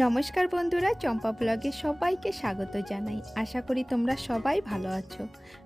নমস্কার বন্ধুরা, চম্পা ব্লগে সবাইকে স্বাগত জানাই। আশা করি তোমরা সবাই ভালো আছো।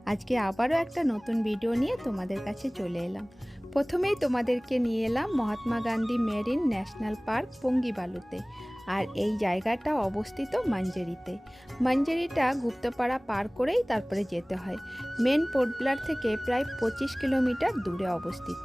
আজকে আবারও একটা নতুন ভিডিও নিয়ে তোমাদের কাছে চলে এলাম। প্রথমেই তোমাদেরকে নিয়ে এলাম Mahatma Gandhi marine national park পঙ্গিবালুতে আর এই জায়গাটা অবস্থিত মাঞ্জেরিতে। মাঞ্জেরিটা গুপ্তপাড়া পার করেই তারপরে যেতে হয়। মেন পোর্টব্লার থেকে প্রায় পঁচিশ কিলোমিটার দূরে অবস্থিত।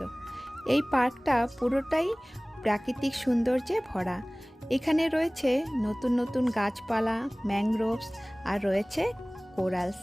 এই পার্কটা পুরোটাই প্রাকৃতিক সৌন্দর্যে ভরা। এখানে রয়েছে নতুন নতুন গাছপালা ম্যাংগ্রোভস আর রয়েছে কোরালস।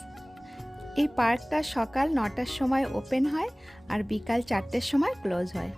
এই পার্কটা সকাল নটার সময় ওপেন হয় আর বিকাল চারটের সময় ক্লোজ হয়।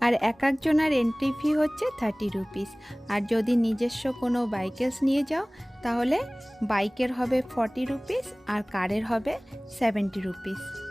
আর এক একজনের এন্ট্রি ফি হচ্ছে থার্টি রুপিস। আর যদি নিজস্ব কোনো বাইকেলস নিয়ে যাও, তাহলে বাইকের হবে ফর্টি রুপিস আর কারের হবে সেভেন্টি রুপিস।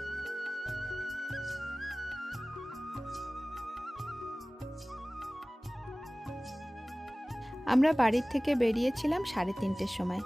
আমরা বাড়ির থেকে বেরিয়েছিলাম সাড়ে তিনটের সময়।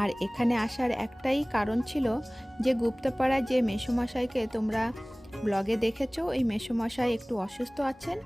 আর এখানে আসার একটাই কারণ ছিল যে গুপ্তপাড়ায় যে মেসুমশাইকে তোমরা ব্লগে দেখেছ এই মেসোমশাই একটু অসুস্থ আছেন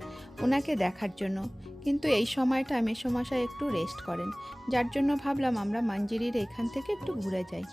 ওনাকে দেখার জন্য। কিন্তু এই সময়টা মেসোমশাই একটু রেস্ট করেন। যার জন্য ভাবলাম আমরা মঞ্জিরির এখান থেকে একটু ঘুরে যাই।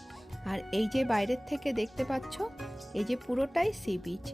আর এই যে বাইরের থেকে দেখতে পাচ্ছ, এই যে পুরোটাই সি বিচ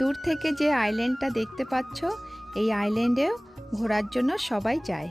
দূর থেকে যে আইল্যান্ডটা দেখতে পাচ্ছ এই আইল্যান্ডেও ঘোরার জন্য সবাই যায়।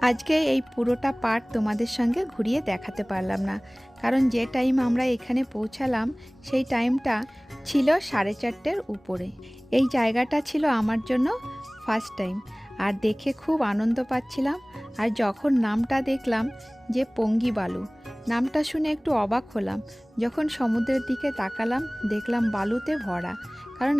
আজকে এই পুরোটা পার্ট তোমাদের সঙ্গে ঘুরিয়ে দেখাতে পারলাম না। কারণ যে টাইম আমরা এখানে পৌঁছালাম, সেই টাইমটা ছিল সাড়ে চারটের উপরে। এই জায়গাটা ছিল আমার জন্য ফার্স্ট টাইম। আর দেখে খুব আনন্দ পাচ্ছিলাম। আর যখন নামটা দেখলাম যে পঙ্গি বালু নামটা শুনে একটু অবাক হলাম। যখন সমুদ্রের দিকে তাকালাম, দেখলাম বালুতে ভরা, কারণ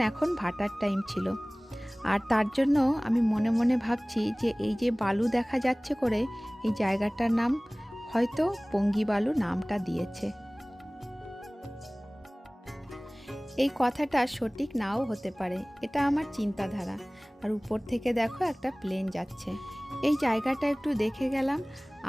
এখন ভাটার টাইম ছিল। আর তার জন্য আমি মনে মনে ভাবছি যে এই যে বালু দেখা যাচ্ছে করে, এই জায়গাটার নাম হয়তো পঙ্গি বালু নামটা দিয়েছে। এই কথাটা সঠিক নাও হতে পারে, এটা আমার চিন্তাধারা। আর উপর থেকে দেখো একটা প্লেন যাচ্ছে। এই জায়গাটা একটু দেখে গেলাম,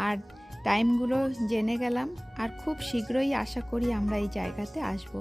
আর টাইমগুলো জেনে গেলাম আর খুব শীঘ্রই আশা করি আমরা এই জায়গাতে আসব।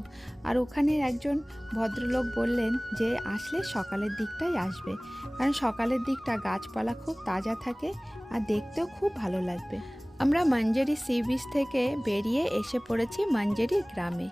আর ওখানের একজন ভদ্রলোক বললেন যে আসলে সকালের দিকটাই আসবে, কারণ সকালের দিকটা গাছপালা খুব তাজা থাকে আর দেখতেও খুব ভালো লাগবে। আমরা মঞ্জেরি সি বিচ থেকে বেরিয়ে এসে পড়েছি মঞ্জেরি গ্রামে।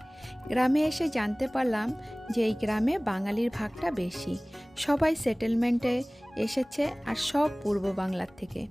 গ্রামে এসে জানতে পারলাম যে এই গ্রামে বাঙালির ভাগটা বেশি। সবাই সেটেলমেন্টে এসেছে আর সব পূর্ব বাংলার থেকে।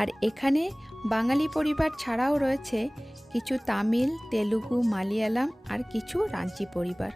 আর এখানে বাঙালি পরিবার ছাড়াও রয়েছে কিছু তামিল, তেলুগু, মালিয়ালাম আর কিছু রাঞ্চি পরিবার।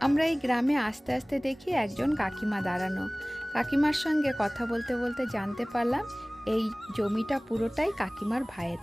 আমরা এই গ্রামে আস্তে আস্তে দেখি একজন কাকিমা দাঁড়ানো। কাকিমার সঙ্গে কথা বলতে বলতে জানতে পারলাম এই জমিটা পুরোটাই কাকিমার ভাইয়ের।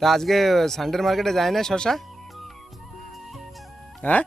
তা আজকে সানডে মার্কেটে যায় না শশা? হ্যাঁ?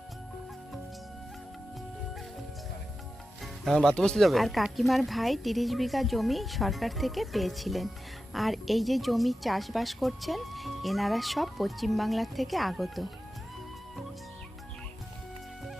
বসতে যাবে? আর কাকিমার ভাই তিরিশ বিঘা জমি সরকার থেকে পেয়েছিলেন। আর এই যে জমি চাষবাস করছেন এনারা সব পশ্চিমবাংলার থেকে আগত।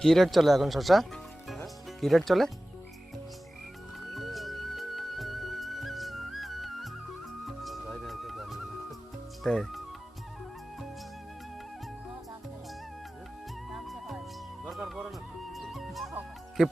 কি রেট চলে এখন শশা? কি রেট চলে? তাই। কি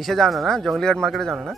ইসে যাও না? না জঙ্গলিঘাট মার্কেটে যাও না?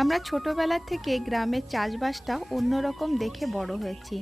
আমরা ছোটবেলা থেকে গ্রামের চাষবাসটা অন্যরকম দেখে বড় হয়েছি।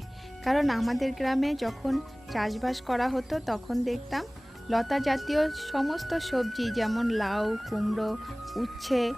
কারণ আমাদের গ্রামে যখন চাষবাস করা হতো, তখন দেখতাম লতা জাতীয় সমস্ত সবজি যেমন লাউ, কুমড়ো, উচ্ছে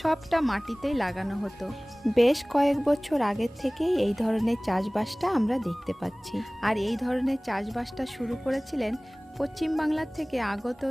সবটা মাটিতেই লাগানো হতো। বেশ কয়েক বছর আগের থেকেই এই ধরনের চাষবাসটা আমরা দেখতে পাচ্ছি। আর এই ধরনের চাষবাসটা শুরু করেছিলেন পশ্চিমবাংলার থেকে আগত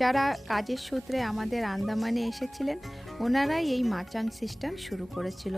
যারা কাজের সূত্রে আমাদের আন্দামানে এসেছিলেন, ওনারাই এই মাচান সিস্টেম শুরু করেছিল।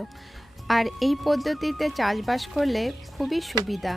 আর এই পদ্ধতিতে চাষবাস করলে খুবই সুবিধা,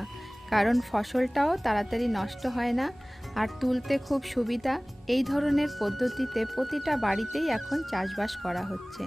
কারণ ফসলটাও তাড়াতাড়ি নষ্ট হয় না। আর তুলতে খুব সুবিধা, এই ধরনের পদ্ধতিতে প্রতিটা বাড়িতেই এখন চাষবাস করা হচ্ছে।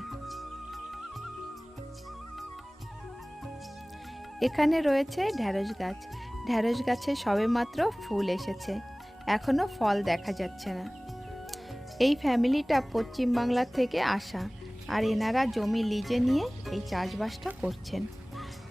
এখানে রয়েছে ঢ্যাঁড়স গাছ। ঢ্যাঁড়স গাছে সবেমাত্র ফুল এসেছে। এখনও ফল দেখা যাচ্ছে না। এই ফ্যামিলিটা পশ্চিমবাংলা থেকে আসা আর এনারা জমি লিজে নিয়ে এই চাষবাসটা করছেন।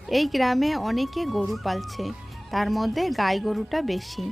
এই গ্রামে অনেকে গরু পালছে, তার মধ্যে গাই গরুটা বেশি।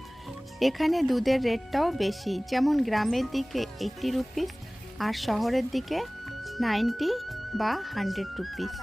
এখানে দুধের রেটটাও বেশি যেমন গ্রামের দিকে এইটি রুপিস আর শহরের দিকে নাইনটি বা হান্ড্রেড রুপিস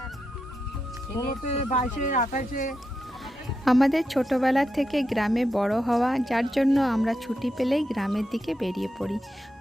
আমাদের ছোটবেলা থেকে গ্রামে বড় হওয়া যার জন্য আমরা ছুটি পেলেই গ্রামের দিকে বেরিয়ে পড়ি।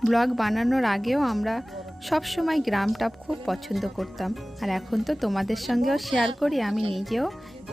ব্লগ বানানোর আগেও আমরা সব সময় গ্রামটা খুব পছন্দ করতাম। আর এখন তো তোমাদের সঙ্গেও শেয়ার করি আমি নিজেও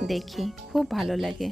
দেখি খুব ভালো লাগে।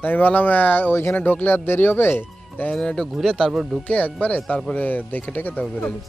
তাই আমি বললাম ওইখানে ঢুকলে আর দেরি হবে? তাই একটু ঘুরে তারপর ঢুকে একবারে তারপরে দেখে টেকে তারপর বেরোবি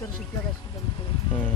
হুম।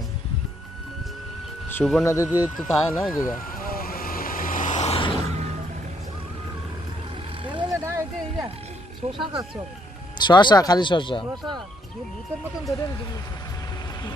সুবর্ণা দিদি তো থাকে না ওই জায়গায় শশা, খালি।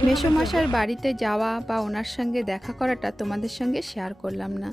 মেসোমশার বাড়িতে যাওয়া বা ওনার সঙ্গে দেখা করাটা তোমাদের সঙ্গে শেয়ার করলাম না।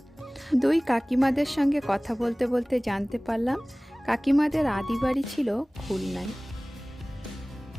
দুই কাকিমাদের সঙ্গে কথা বলতে বলতে জানতে পারলাম, কাকিমাদের আদি বাড়ি ছিল খুলনায়।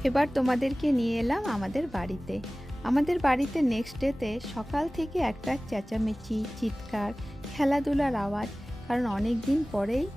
এবার তোমাদেরকে নিয়ে এলাম আমাদের বাড়িতে। আমাদের বাড়িতে নেক্সট ডেতে সকাল থেকে একটা চেঁচামেচি, চিৎকার, খেলাধুলার আওয়াজ, কারণ অনেক দিন পরেই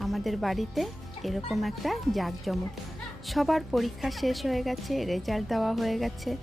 আমাদের বাড়িতে এরকম একটা জাঁকজমক। সবার পরীক্ষা শেষ হয়ে গেছে রেজাল্ট দেওয়া হয়ে গেছে।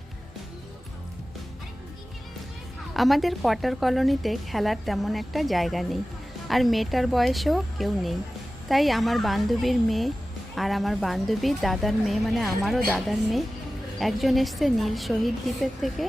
আমাদের কোয়ার্টার কলোনিতে খেলার তেমন একটা জায়গা নেই, আর মেয়েটার বয়সেও কেউ নেই। তাই আমার বান্ধবীর মেয়ে আর আমার বান্ধবীর দাদার মেয়ে মানে আমারও দাদার মেয়ে, একজন এসছে নীল শহীদ দ্বীপের থেকে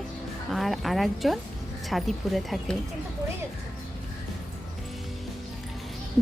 আর আরেকজন ছাদিপুরে থাকে।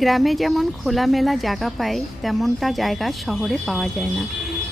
গ্রামে যেমন খোলামেলা জায়গা পায়, তেমনটা জায়গা শহরে পাওয়া যায় না।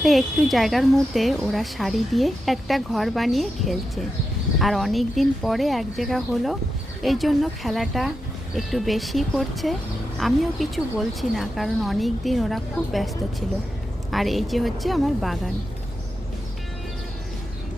তাই একটু জায়গার মধ্যে ওরা শাড়ি দিয়ে একটা ঘর বানিয়ে খেলছে। আর অনেক দিন পরে এক জায়গা হলো। এই জন্য খেলাটা একটু বেশি করছে। আমিও কিছু বলছি না, কারণ অনেক দিন ওরা খুব ব্যস্ত ছিল। আর এই যে হচ্ছে আমার বাগান।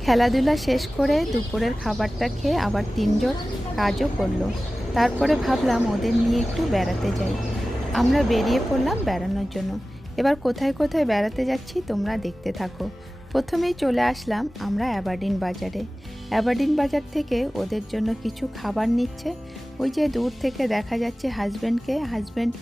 খেলাধুলা শেষ করে দুপুরের খাবারটা খেয়ে আবার তিনজন কাজও করল। তারপরে ভাবলাম ওদের নিয়ে একটু বেড়াতে যাই। আমরা বেরিয়ে পড়লাম বেড়ানোর জন্য। এবার কোথায় কোথায় বেড়াতে যাচ্ছি তোমরা দেখতে থাকো। প্রথমেই চলে আসলাম আমরা অ্যাবার্ডিন বাজারে। অ্যাবার্ডিন বাজার থেকে ওদের জন্য কিছু খাবার নিচ্ছে। ওই যে দূর থেকে দেখা যাচ্ছে হাজব্যান্ডকে হাজব্যান্ড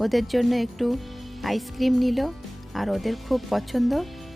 ওদের জন্য একটু আইসক্রিম নিল আর ওদের খুব পছন্দ।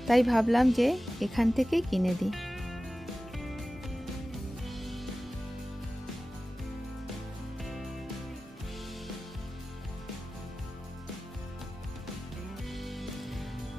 তাই ভাবলাম যে এখান থেকেই কিনে দিই।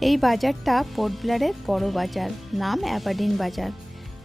এই বাজারটা পোর্টব্লারের বড় বাজার, নাম অ্যাবার্ডিন বাজার।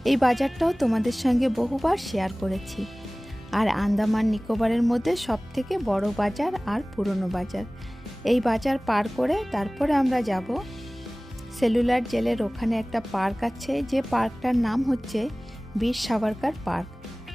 এই বাজারটাও তোমাদের সঙ্গে বহুবার শেয়ার করেছি। আর আন্দামান নিকোবরের মধ্যে সব থেকে বড় বাজার আর পুরনো বাজার। এই বাজার পার করে তারপরে আমরা যাব সেলুলার জেলের ওখানে একটা পার্ক আছে, যে পার্কটার নাম হচ্ছে বীর সাভারকার পার্ক।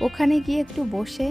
ওখানে গিয়ে একটু বসে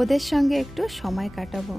ওদের সঙ্গে একটু সময় কাটাবো।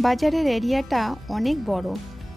বাজারের এরিয়াটা অনেক বড়।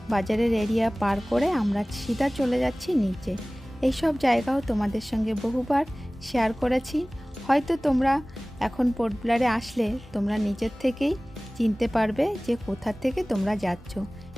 বাজারের এরিয়া পার করে আমরা সিধা চলে যাচ্ছি নিচে। এইসব জায়গাও তোমাদের সঙ্গে বহুবার শেয়ার করেছি। হয়তো তোমরা এখন পোর্টব্লারে আসলে তোমরা নিজের থেকেই চিনতে পারবে যে কোথা থেকে তোমরা যাচ্ছ।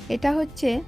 এটা হচ্ছে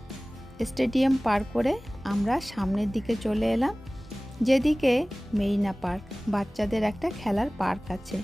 স্টেডিয়াম পার করে আমরা সামনের দিকে চলে এলাম। যেদিকে মেরিনা পার্ক, বাচ্চাদের একটা খেলার পার্ক আছে।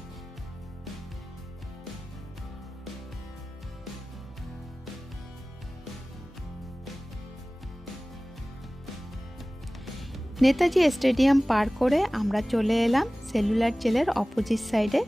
নেতাজি স্টেডিয়াম পার করে আমরা চলে এলাম সেলুলার জেলের অপোজিট সাইডে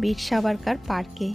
বীর সাবারকার পার্কে।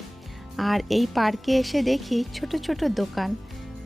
আর এই পার্কে এসে দেখি ছোট ছোট দোকান,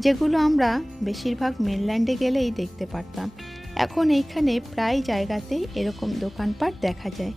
যেগুলো আমরা বেশিরভাগ মেনল্যান্ডে গেলেই দেখতে পারতাম। এখন এইখানে প্রায় জায়গাতেই এরকম দোকানপাট দেখা যায়।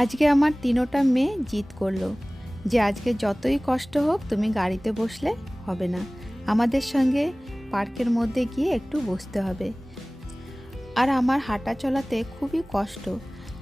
আজকে আমার তিনোটা মেয়ে জিত করল। যে আজকে যতই কষ্ট হোক তুমি গাড়িতে বসলে হবে না। আমাদের সঙ্গে পার্কের মধ্যে গিয়ে একটু বসতে হবে। আর আমার হাঁটা চলাতে খুবই কষ্ট।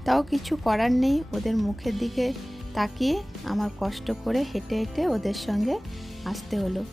তাও কিছু করার নেই, ওদের মুখের দিকে তাকিয়ে আমার কষ্ট করে হেঁটে হেঁটে ওদের সঙ্গে আসতে হলো।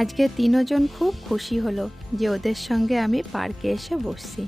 আজকে তিনজন খুব খুশি হলো যে ওদের সঙ্গে আমি পার্কে এসে বসছি।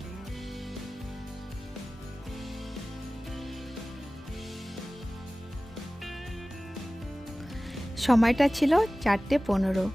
সময়টা ছিল চারটে পনেরো,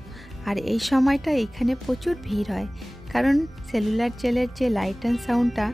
আর এই সময়টা এখানে প্রচুর ভিড় হয়, কারণ সেলুলার জেলের যে লাইট অ্যান্ড সাউন্ডটা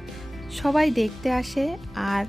সবাই দেখতে আসে, আর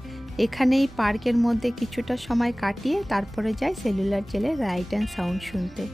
এখানেই পার্কের মধ্যে কিছুটা সময় কাটিয়ে তারপরে যায় সেলুলার জেলের লাইট অ্যান্ড সাউন্ড শুনতে।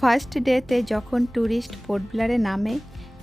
ফার্স্ট ডেতে যখন ট্যুরিস্ট পোর্টব্লারে নামে,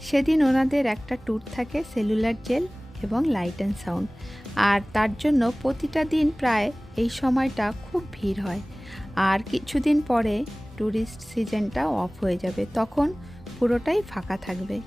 সেদিন ওনাদের একটা ট্যুর থাকে সেলুলার জেল এবং লাইট অ্যান্ড সাউন্ড। আর তার জন্য প্রতিটা দিন প্রায় এই সময়টা খুব ভিড় হয়। আর কিছুদিন পরে ট্যুরিস্ট সিজনটা অফ হয়ে যাবে, তখন পুরোটাই ফাঁকা থাকবে।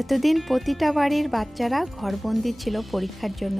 এতদিন প্রতিটা বাড়ির বাচ্চারা ঘরবন্দি ছিল পরীক্ষার জন্য।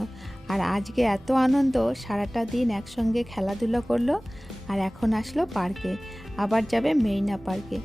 আর আজকে এত আনন্দ, সারাটা দিন একসঙ্গে খেলাধুলো করল আর এখন আসলো পার্কে, আবার যাবে মেরিনা পার্কে।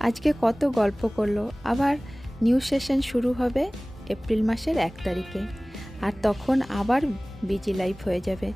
আজকে কত গল্প করল, আবার নিউ সেশন শুরু হবে এপ্রিল মাসের এক তারিখে। আর তখন আবার বিজি লাইফ হয়ে যাবে।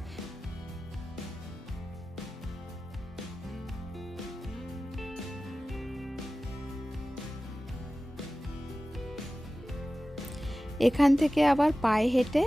এখান থেকে আবার পায়ে হেঁটে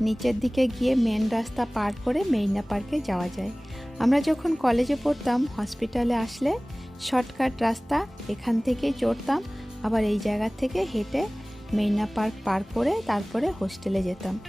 নিচের দিকে গিয়ে মেন রাস্তা পার করে মেরিনা পার্কে যাওয়া যায়। আমরা যখন কলেজে পড়তাম হসপিটালে আসলে শর্টকাট রাস্তা, এখান থেকেই চড়তাম, আবার এই জায়গা থেকে হেঁটে মেরিনা পার্ক পার করে তারপরে হোস্টেলে যেতাম।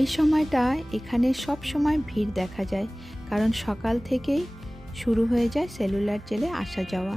এই সময়টা এখানে সব সময় ভিড় দেখা যায়, কারণ সকাল থেকেই শুরু হয়ে যায় সেলুলার জেলে আসা যাওয়া।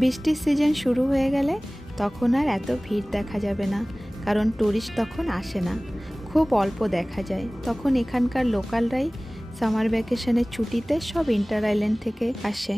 বৃষ্টির সিজন শুরু হয়ে গেলে তখন আর এত ভিড় দেখা যাবে না, কারণ ট্যুরিস্ট তখন আসে না। খুব অল্প দেখা যায়। তখন এখানকার লোকালরাই সামার ভ্যাকেশনের ছুটিতে সব ইন্টার আইল্যান্ড থেকে আসে।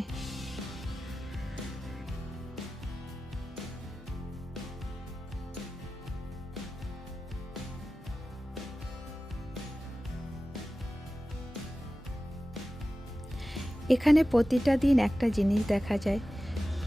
এখানে প্রতিটা দিন একটা জিনিস দেখা যায়।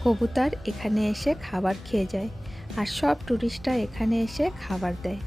কবুতর এখানে এসে খাবার খেয়ে যায়। আর সব টুরিস্টরা এখানে এসে খাবার দেয়।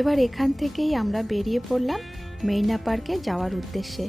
এবার এখান থেকেই আমরা বেরিয়ে পড়লাম মেইনা পার্কে যাওয়ার উদ্দেশ্যে।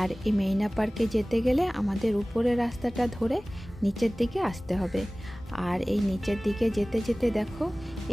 আর এই মেইনা পার্কে যেতে গেলে আমাদের উপরের রাস্তাটা ধরে নিচের দিকে আসতে হবে। আর এই নিচের দিকে যেতে যেতে দেখো,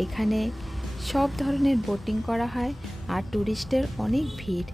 এখানে সব ধরনের বোটিং করা হয় আর ট্যুরিস্টের অনেক ভিড়।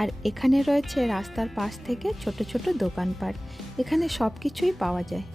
আর এখানে রয়েছে রাস্তার পাশ থেকে ছোট ছোট দোকানপাট। এখানে সব কিছুই পাওয়া যায়।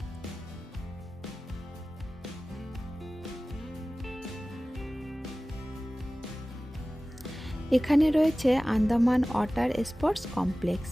এখানে রয়েছে আন্দামান ওয়াটার স্পোর্টস কমপ্লেক্স।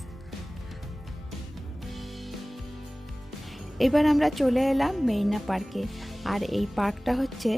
এবার আমরা চলে এলাম মেরিনা পার্কে, আর এই পার্কটা হচ্ছে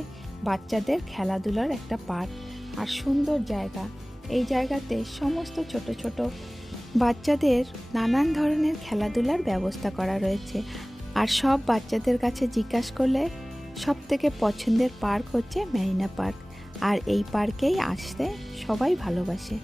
বাচ্চাদের খেলাধুলার একটা পার্ক, আর সুন্দর জায়গা। এই জায়গাতে সমস্ত ছোট ছোট বাচ্চাদের নানান ধরনের খেলাধুলার ব্যবস্থা করা রয়েছে, আর সব বাচ্চাদের কাছে জিজ্ঞাসা করলে সব থেকে পছন্দের পার্ক হচ্ছে মেরিনা পার্ক। আর এই পার্কেই আসতে সবাই ভালোবাসে।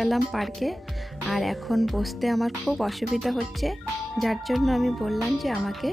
কাটালাম পার্কে আর এখন বসতে আমার খুব অসুবিধা হচ্ছে, যার জন্য আমি বললাম যে আমাকে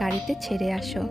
গাড়িতে ছেড়ে আসো।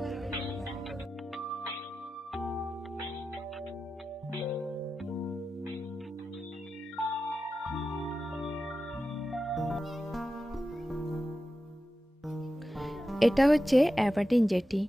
এটা হচ্ছে অ্যাবার্ডিন জেটি।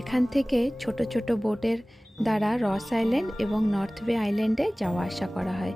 এখান থেকে ছোট ছোট বোটের দ্বারা রস আইল্যান্ড এবং নর্থ বে আইল্যান্ডে যাওয়া আসা করা হয়।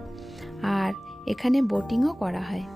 এখানে বোটিংও করা হয়।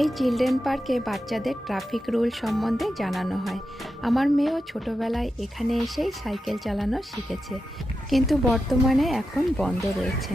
এই চিলড্রেন পার্কে বাচ্চাদের ট্রাফিক রুল সম্বন্ধে জানানো হয়। আমার মেয়েও ছোটোবেলায় এখানে এসেই সাইকেল চালানো শিখেছে কিন্তু বর্তমানে এখন বন্ধ রয়েছে।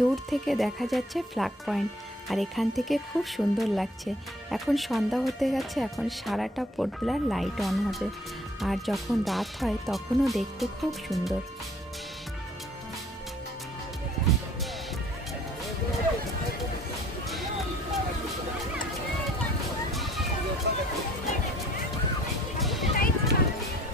দূর থেকে দেখা যাচ্ছে ফ্ল্যাগ পয়েন্ট আর এখান থেকে খুব সুন্দর লাগছে। এখন সন্ধ্যা হতে গেছে এখন সারাটা পোর্টবেলার লাইট অন হবে, আর যখন রাত হয় তখনও দেখতে খুব সুন্দর।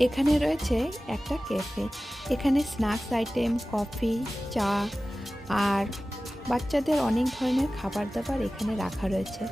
এখানে রয়েছে একটা ক্যাফে এখানে স্ন্যাক্স আইটেম কফি চা আর বাচ্চাদের অনেক ধরনের খাবার দাবার এখানে রাখা রয়েছে।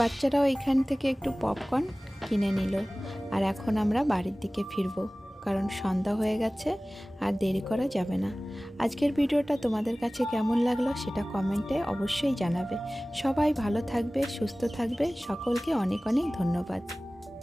বাচ্চারাও এখান থেকে একটু পপকর্ন কিনে নিল। আর এখন আমরা বাড়ির দিকে ফিরব, কারণ সন্ধ্যা হয়ে গেছে আর দেরি করা যাবে না। আজকের ভিডিওটা তোমাদের কাছে কেমন লাগল সেটা কমেন্টে অবশ্যই জানাবে। সবাই ভালো থাকবে, সুস্থ থাকবে। সকলকে অনেক অনেক ধন্যবাদ।